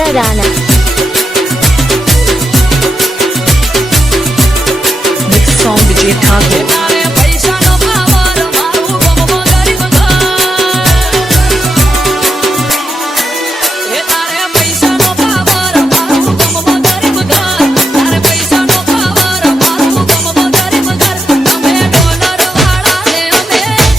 Kara Rana. Mix Song Vijay